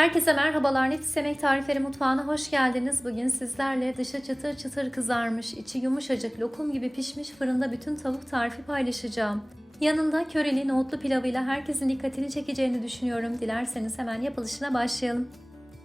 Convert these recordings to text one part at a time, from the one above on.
Herkese merhabalar. Nefis Yemek Tarifleri Mutfağı'na hoş geldiniz. Bugün sizlerle dışı çıtır çıtır kızarmış, içi yumuşacık, lokum gibi pişmiş fırında bütün tavuk tarifi paylaşacağım. Yanında köreli nohutlu pilavıyla herkesin dikkatini çekeceğini düşünüyorum. Dilerseniz hemen yapılışına başlayalım.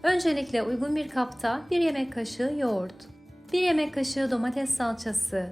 Öncelikle uygun bir kapta 1 yemek kaşığı yoğurt, 1 yemek kaşığı domates salçası,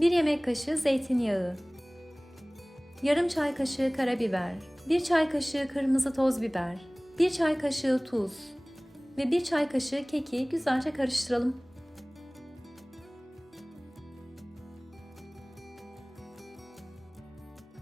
1 yemek kaşığı zeytinyağı, yarım çay kaşığı karabiber, 1 çay kaşığı kırmızı toz biber, 1 çay kaşığı tuz ve 1 çay kaşığı keki güzelce karıştıralım.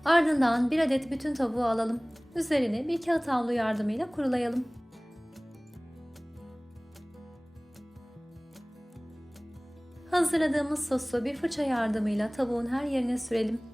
Ardından bir adet bütün tavuğu alalım. Üzerini bir kağıt havlu yardımıyla kurulayalım. Hazırladığımız sosu bir fırça yardımıyla tavuğun her yerine sürelim.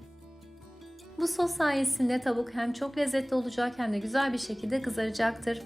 Bu sos sayesinde tavuk hem çok lezzetli olacak hem de güzel bir şekilde kızaracaktır.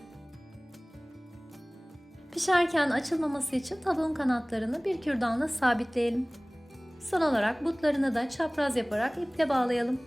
Pişerken açılmaması için tavuğun kanatlarını bir kürdanla sabitleyelim. Son olarak butlarını da çapraz yaparak iple bağlayalım.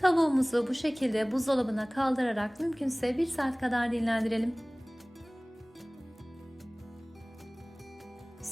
Tavuğumuzu bu şekilde buzdolabına kaldırarak mümkünse 1 saat kadar dinlendirelim.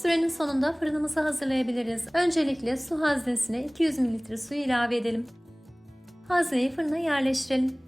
Sürenin sonunda fırınımızı hazırlayabiliriz. Öncelikle su haznesine 200 ml suyu ilave edelim. Hazneyi fırına yerleştirelim.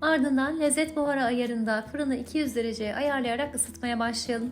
Ardından lezzet buharı ayarında fırını 200 dereceye ayarlayarak ısıtmaya başlayalım.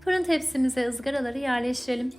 Fırın tepsimize ızgaraları yerleştirelim.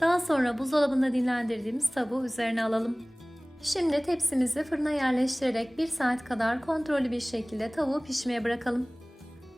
Daha sonra buzdolabında dinlendirdiğimiz tavuğu üzerine alalım. Şimdi tepsimizi fırına yerleştirerek 1 saat kadar kontrollü bir şekilde tavuğu pişmeye bırakalım.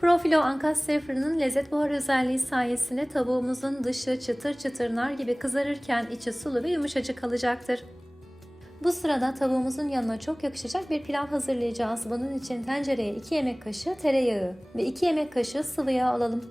Profilo ankastre fırının lezzet buharı özelliği sayesinde tavuğumuzun dışı çıtır çıtır nar gibi kızarırken içi sulu ve yumuşacık kalacaktır. Bu sırada tavuğumuzun yanına çok yakışacak bir pilav hazırlayacağız. Bunun için tencereye 2 yemek kaşığı tereyağı ve 2 yemek kaşığı sıvı yağ alalım.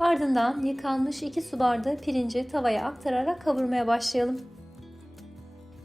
Ardından yıkanmış 2 su bardağı pirinci tavaya aktararak kavurmaya başlayalım.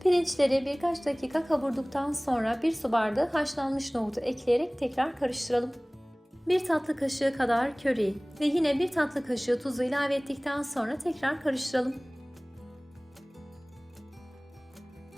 Pirinçleri birkaç dakika kavurduktan sonra 1 su bardağı haşlanmış nohutu ekleyerek tekrar karıştıralım. 1 tatlı kaşığı kadar köri ve yine 1 tatlı kaşığı tuzu ilave ettikten sonra tekrar karıştıralım.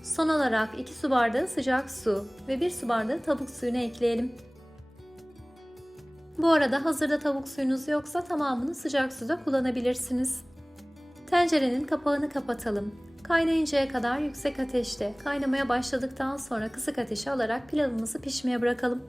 Son olarak 2 su bardağı sıcak su ve 1 su bardağı tavuk suyunu ekleyelim. Bu arada hazırda tavuk suyunuz yoksa tamamını sıcak suda kullanabilirsiniz. Tencerenin kapağını kapatalım. Kaynayıncaya kadar yüksek ateşte, kaynamaya başladıktan sonra kısık ateşe alarak pilavımızı pişmeye bırakalım.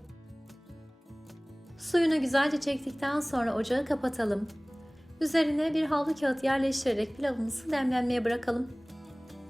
Suyunu güzelce çektikten sonra ocağı kapatalım. Üzerine bir havlu kağıt yerleştirerek pilavımızı demlenmeye bırakalım.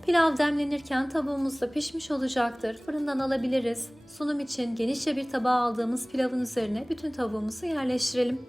Pilav demlenirken tavuğumuz da pişmiş olacaktır. Fırından alabiliriz. Sunum için genişçe bir tabağa aldığımız pilavın üzerine bütün tavuğumuzu yerleştirelim.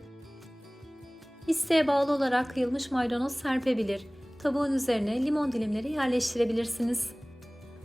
İsteğe bağlı olarak kıyılmış maydanoz serpebilir. Tavuğun üzerine limon dilimleri yerleştirebilirsiniz.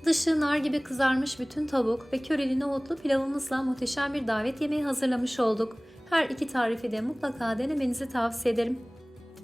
Dışı nar gibi kızarmış bütün tavuk ve köreli nohutlu pilavımızla muhteşem bir davet yemeği hazırlamış olduk. Her iki tarifi de mutlaka denemenizi tavsiye ederim.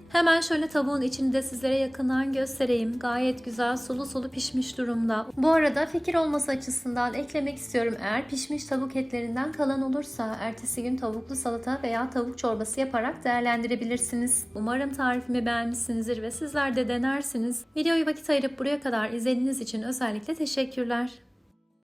Hemen şöyle tavuğun içini de sizlere yakından göstereyim. Gayet güzel sulu sulu pişmiş durumda. Bu arada fikir olması açısından eklemek istiyorum. Eğer pişmiş tavuk etlerinden kalan olursa ertesi gün tavuklu salata veya tavuk çorbası yaparak değerlendirebilirsiniz. Umarım tarifimi beğenmişsinizdir ve sizler de denersiniz. Videoyu vakit ayırıp buraya kadar izlediğiniz için özellikle teşekkürler.